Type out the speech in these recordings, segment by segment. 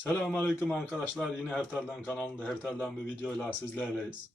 Selamünaleyküm arkadaşlar. Yine Hertel'den kanalında Hertel'den bir videoyla sizlerleyiz.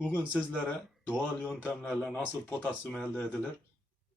Bugün sizlere doğal yöntemlerle nasıl potasyum elde edilir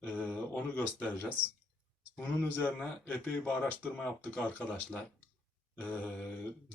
eee, onu göstereceğiz. Bunun üzerine epey bir araştırma yaptık arkadaşlar. Eee,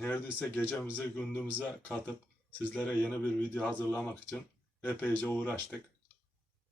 neredeyse gecemizi gündüzümüze katıp sizlere yeni bir video hazırlamak için epeyce uğraştık.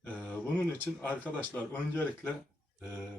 Eee, bunun için arkadaşlar öncelikle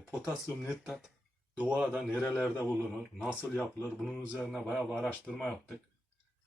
potasyum nitrat doğada nerelerde bulunur, nasıl yapılır bunun üzerine bayağı bir araştırma yaptık.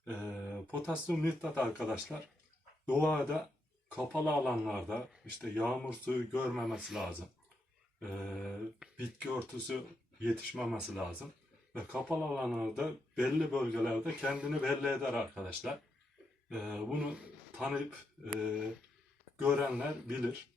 Ee, potasyum nitrat arkadaşlar doğada kapalı alanlarda işte yağmur suyu görmemesi lazım. Ee, bitki örtüsü yetişmemesi lazım. Ve kapalı alanlarda belli bölgelerde kendini belli eder arkadaşlar. Ee, bunu tanıyıp e, görenler bilir.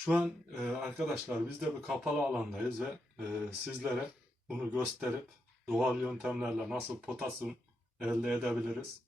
Şu an e, arkadaşlar biz de bir kapalı alandayız ve e, sizlere bunu gösterip doğal yöntemlerle nasıl potasyum elde edebiliriz.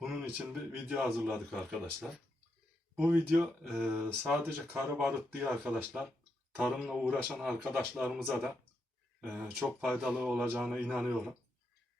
Bunun için bir video hazırladık arkadaşlar. Bu video e, sadece karı barut değil arkadaşlar. Tarımla uğraşan arkadaşlarımıza da e, çok faydalı olacağına inanıyorum.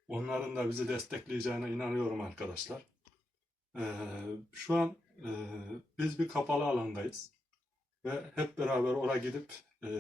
Onların da bizi destekleyeceğine inanıyorum arkadaşlar. E, şu an e, biz bir kapalı alandayız ve hep beraber oraya gidip e,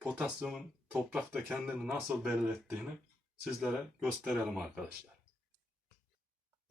potasyumun toprakta kendini nasıl belli ettiğini sizlere gösterelim arkadaşlar.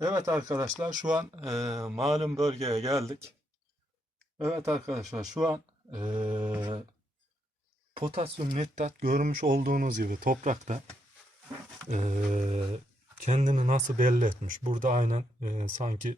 Evet arkadaşlar şu an e, malum bölgeye geldik. Evet arkadaşlar şu an e, potasyum nitrat görmüş olduğunuz gibi toprakta e, kendini nasıl belli etmiş. Burada aynen e, sanki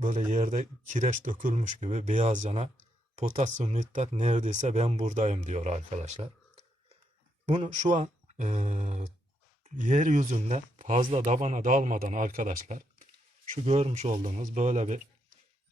böyle yerde kireç dökülmüş gibi beyaz yana potasyum nitrat neredeyse ben buradayım diyor arkadaşlar. Bunu şu an e, yeryüzünde fazla dabana dalmadan arkadaşlar şu görmüş olduğunuz böyle bir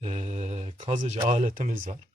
e, kazıcı aletimiz var.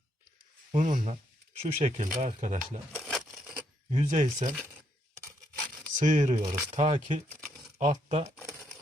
Bununla şu şekilde arkadaşlar yüzeysel sıyırıyoruz ta ki altta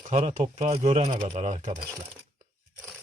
kara toprağı görene kadar arkadaşlar.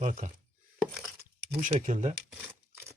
Bakın bu şekilde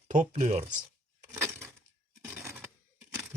topluyoruz.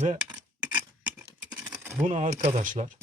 Ve bunu arkadaşlar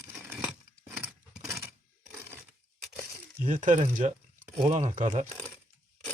yeterince olana kadar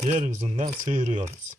yeryüzünden sıyırıyoruz.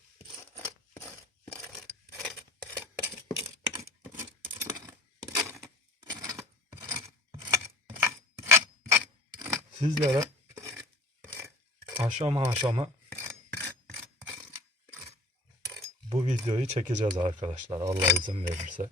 Sizlere aşama aşama videoyu çekeceğiz arkadaşlar Allah izin verirse.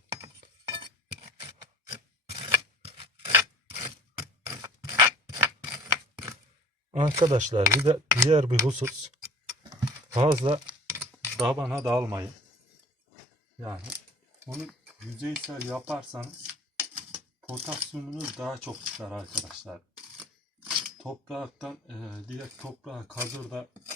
Arkadaşlar bir de diğer bir husus fazla dabana dalmayın. Yani onu yüzeysel yaparsanız potasyumunuz daha çok çıkar arkadaşlar. Topraktan e, direkt toprağa kazırda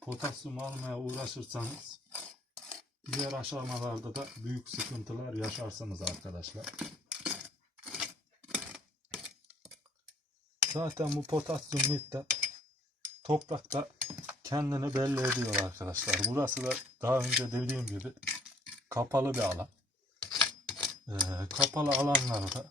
potasyum almaya uğraşırsanız diğer aşamalarda da büyük sıkıntılar yaşarsınız arkadaşlar. Zaten bu potasyum nitrat toprakta kendini belli ediyor arkadaşlar. Burası da daha önce dediğim gibi kapalı bir alan. Ee, kapalı alanlarda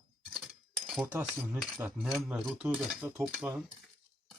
potasyum nitrat, nem ve rutubetle toprağın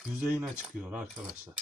yüzeyine çıkıyor arkadaşlar.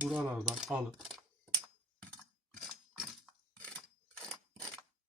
Buralardan alıp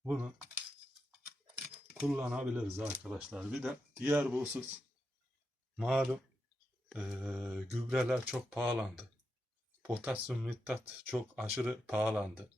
bunu kullanabiliriz arkadaşlar. Bir de diğer bir husus malum eee, gübreler çok pahalandı. Potasyum nitrat çok aşırı pahalandı.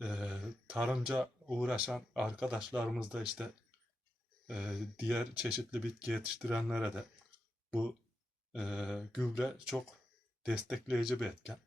Eee, tarımca uğraşan arkadaşlarımız da işte eee, diğer çeşitli bitki yetiştirenlere de bu eee, gübre çok destekleyici bir etken.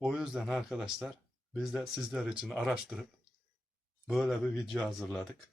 O yüzden arkadaşlar biz de sizler için araştırıp böyle bir video hazırladık.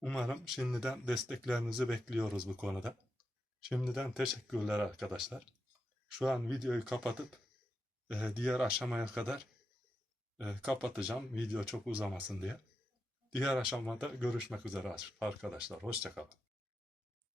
Umarım şimdiden desteklerinizi bekliyoruz bu konuda. Şimdiden teşekkürler arkadaşlar. Şu an videoyu kapatıp e, diğer aşamaya kadar e, kapatacağım. Video çok uzamasın diye. Diğer aşamada görüşmek üzere arkadaşlar. Hoşçakalın.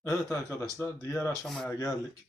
Evet arkadaşlar diğer aşamaya geldik.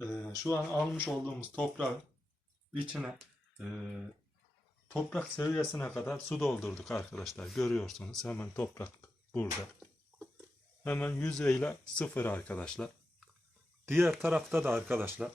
E, şu an almış olduğumuz toprağı içine e, toprak seviyesine kadar su doldurduk arkadaşlar. Görüyorsunuz hemen toprak burada. Hemen yüzeyle sıfır arkadaşlar. Diğer tarafta da arkadaşlar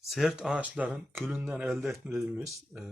sert ağaçların külünden elde edilmiş e,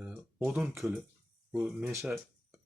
odun külü. Bu meşe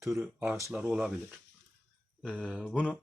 türü ağaçlar olabilir. E, bunu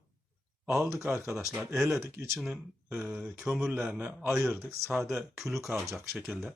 aldık arkadaşlar. Eledik. içinin e, kömürlerini ayırdık. Sade külü kalacak şekilde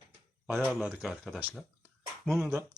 ayarladık arkadaşlar. Bunu da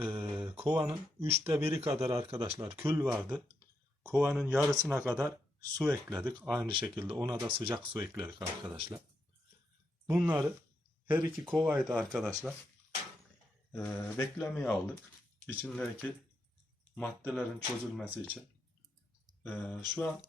e, kovanın üçte biri kadar arkadaşlar kül vardı. Kovanın yarısına kadar su ekledik. Aynı şekilde ona da sıcak su ekledik arkadaşlar. Bunları her iki kovayı da arkadaşlar e, beklemeye aldık. İçindeki maddelerin çözülmesi için. E, şu an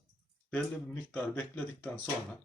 belli bir miktar bekledikten sonra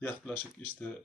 yaklaşık işte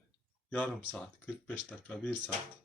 yarım saat, 45 dakika, 1 saat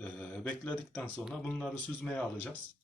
e, bekledikten sonra bunları süzmeye alacağız.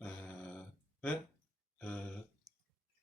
E, ve e,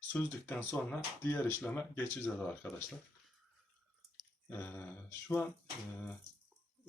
süzdükten sonra diğer işleme geçeceğiz arkadaşlar. E, şu an e,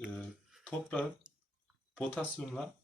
e, toprağı potasyumla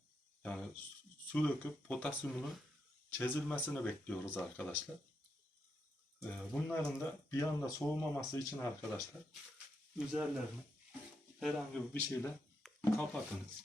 yani su- döküp potasyumunun çözülmesini bekliyoruz arkadaşlar. Bunların da bir anda soğumaması için arkadaşlar üzerlerini herhangi bir şeyle kapatınız.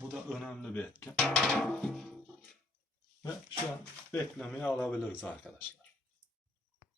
Bu da önemli bir etken. Ve şu an beklemeye alabiliriz arkadaşlar.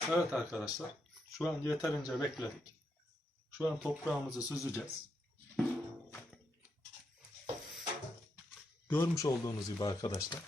Evet arkadaşlar. Şu an yeterince bekledik. Şu an toprağımızı süzeceğiz. Görmüş olduğunuz gibi arkadaşlar.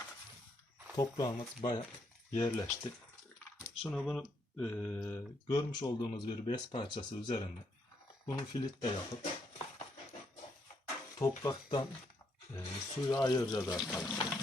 Toprağımız baya yerleşti. Şunu bunu e, görmüş olduğunuz bir bez parçası üzerinde bunu filitle yapıp topraktan e, suyu ayıracağız arkadaşlar.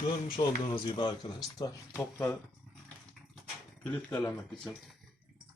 Görmüş olduğunuz gibi arkadaşlar toprağı filitlelemek için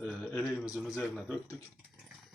e, eleğimizin üzerine döktük.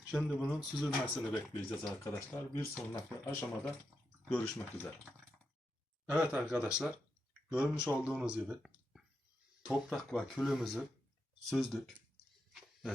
Şimdi bunun süzülmesini bekleyeceğiz arkadaşlar. Bir sonraki aşamada görüşmek üzere. Evet arkadaşlar görmüş olduğunuz gibi toprak ve külümüzü süzdük. Ee,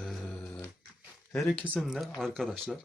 her ikisini de arkadaşlar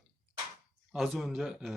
az önce e,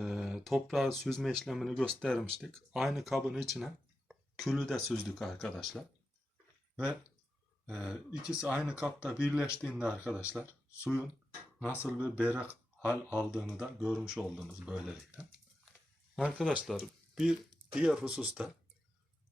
toprağı süzme işlemini göstermiştik. Aynı kabın içine külü de süzdük arkadaşlar. Ve e, ikisi aynı kapta birleştiğinde arkadaşlar suyun nasıl bir berrak hal aldığını da görmüş oldunuz böylelikle. Arkadaşlar bir diğer hususta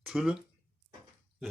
külü e,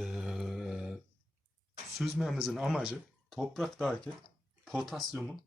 süzmemizin amacı topraktaki potasyumu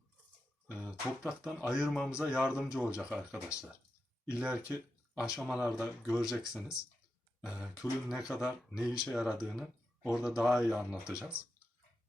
e, topraktan ayırmamıza yardımcı olacak arkadaşlar. İleriki aşamalarda göreceksiniz. E, külün ne kadar ne işe yaradığını orada daha iyi anlatacağız.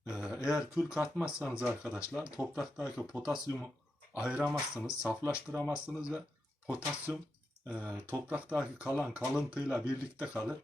E, eğer kül katmazsanız arkadaşlar topraktaki potasyumu ayıramazsınız, saflaştıramazsınız ve potasyum e, topraktaki kalan kalıntıyla birlikte kalır.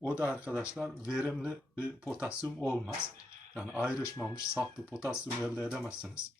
O da arkadaşlar verimli bir potasyum olmaz. Yani ayrışmamış saf bir potasyum elde edemezsiniz.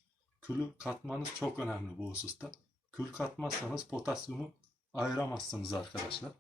Külü katmanız çok önemli bu hususta. Kül katmazsanız potasyumu ayıramazsınız arkadaşlar.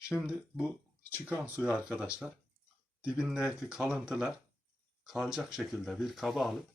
Şimdi bu çıkan suyu arkadaşlar dibindeki kalıntılar kalacak şekilde bir kaba alıp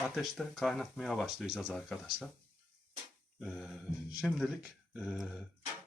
ateşte kaynatmaya başlayacağız arkadaşlar. Ee, şimdilik e,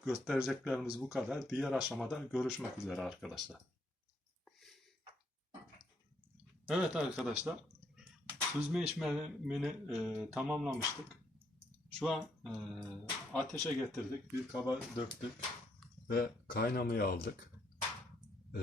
göstereceklerimiz bu kadar. Diğer aşamada görüşmek üzere arkadaşlar. Evet arkadaşlar. Süzme işlemini e, tamamlamıştık. Şu an e, ateşe getirdik. Bir kaba döktük ve kaynamaya aldık. E,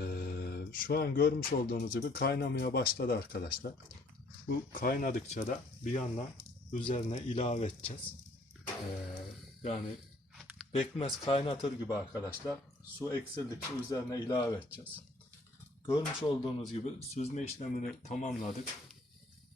şu an görmüş olduğunuz gibi kaynamaya başladı arkadaşlar. Bu kaynadıkça da bir yandan üzerine ilave edeceğiz. E, yani pekmez kaynatır gibi arkadaşlar. Su eksildikçe üzerine ilave edeceğiz. Görmüş olduğunuz gibi süzme işlemini tamamladık.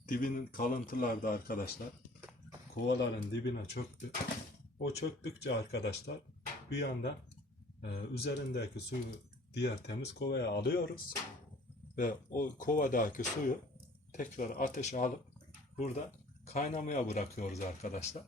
Dibinin kalıntıları da arkadaşlar kovaların dibine çöktü. O çöktükçe arkadaşlar bir yandan e, üzerindeki suyu diğer temiz kovaya alıyoruz. Ve o kovadaki suyu tekrar ateşe alıp burada kaynamaya bırakıyoruz arkadaşlar.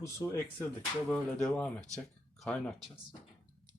Bu su eksildikçe böyle devam edecek. Kaynatacağız.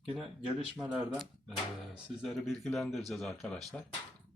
yine gelişmelerden e, sizleri bilgilendireceğiz arkadaşlar.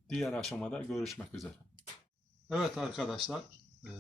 Diğer aşamada görüşmek üzere. Evet arkadaşlar, e,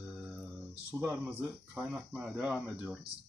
sularımızı kaynatmaya devam ediyoruz.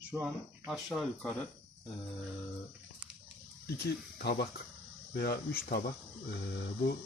Şu an aşağı yukarı iki tabak veya üç tabak e, bu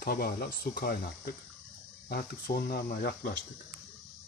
tabağla su kaynattık. Artık sonlarına yaklaştık.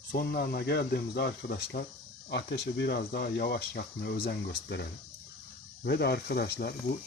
Sonlarına geldiğimizde arkadaşlar ateşi biraz daha yavaş yakmaya özen gösterelim. Ve de arkadaşlar bu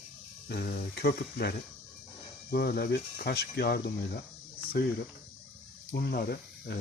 e, köpükleri böyle bir kaşık yardımıyla sıyırıp bunları e,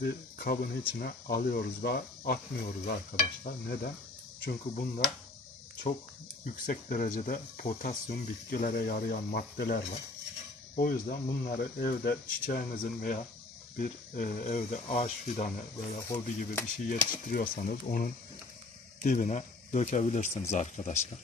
bir kabın içine alıyoruz ve atmıyoruz arkadaşlar. Neden? Çünkü bunda çok yüksek derecede potasyum bitkilere yarayan maddeler var. O yüzden bunları evde çiçeğinizin veya bir e, evde ağaç fidanı veya hobi gibi bir şey yetiştiriyorsanız onun dibine dökebilirsiniz arkadaşlar.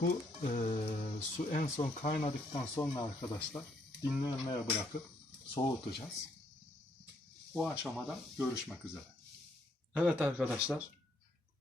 Bu e, su en son kaynadıktan sonra arkadaşlar dinlenmeye bırakıp soğutacağız. O aşamada görüşmek üzere. Evet arkadaşlar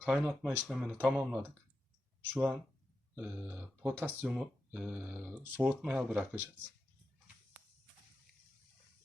kaynatma işlemini tamamladık. Şu an e, potasyumu e, soğutmaya bırakacağız.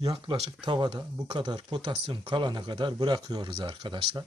Yaklaşık tavada bu kadar potasyum kalana kadar bırakıyoruz arkadaşlar.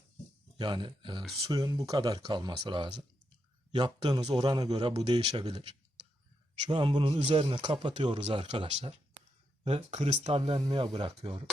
Yani e, suyun bu kadar kalması lazım. Yaptığınız orana göre bu değişebilir. Şu an bunun üzerine kapatıyoruz arkadaşlar. Ve kristallenmeye bırakıyoruz.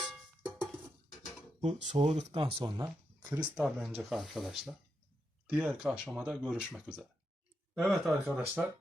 Bu soğuduktan sonra kristallenecek arkadaşlar. Diğer aşamada görüşmek üzere. Evet arkadaşlar.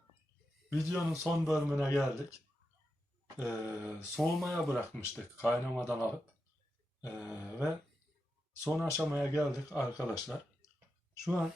Videonun son bölümüne geldik. Ee, soğumaya bırakmıştık kaynamadan alıp. Ee, ve son aşamaya geldik arkadaşlar. Şu an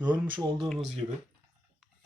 görmüş olduğunuz gibi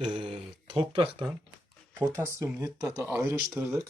e, topraktan potasyum nitratı ayrıştırdık.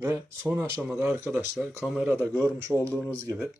Ve son aşamada arkadaşlar kamerada görmüş olduğunuz gibi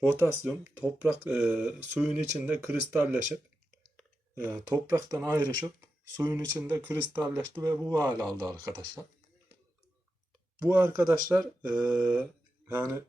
potasyum toprak e, suyun içinde kristalleşip e, topraktan ayrışıp suyun içinde kristalleşti ve bu hal aldı arkadaşlar. Bu arkadaşlar e, yani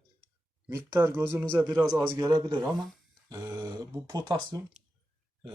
miktar gözünüze biraz az gelebilir ama e, bu potasyum e,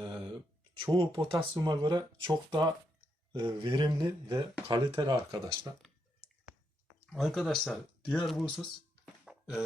çoğu potasyuma göre çok daha e, verimli ve kaliteli arkadaşlar. Arkadaşlar diğer husus e,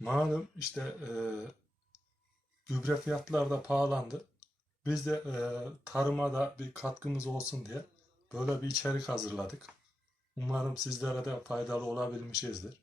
malum işte e, gübre fiyatları da pahalandı. Biz de e, tarıma da bir katkımız olsun diye böyle bir içerik hazırladık. Umarım sizlere de faydalı olabilmişizdir.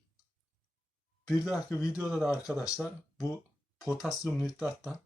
Bir dahaki videoda da arkadaşlar bu potasyum nitrattan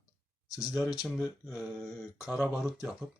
sizler için bir e, kara barut yapıp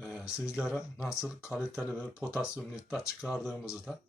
e, sizlere nasıl kaliteli ve potasyum nitrat çıkardığımızı da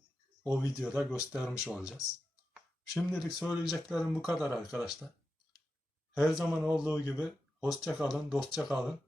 o videoda göstermiş olacağız. Şimdilik söyleyeceklerim bu kadar arkadaşlar. Her zaman olduğu gibi hoşça kalın, dostça kalın.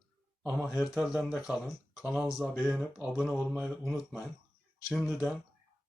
Ama her telden de kalın. Kanalımıza beğenip abone olmayı unutmayın. Şimdiden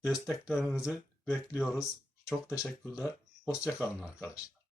desteklerinizi bekliyoruz. Çok teşekkürler. Hoşça kalın arkadaşlar.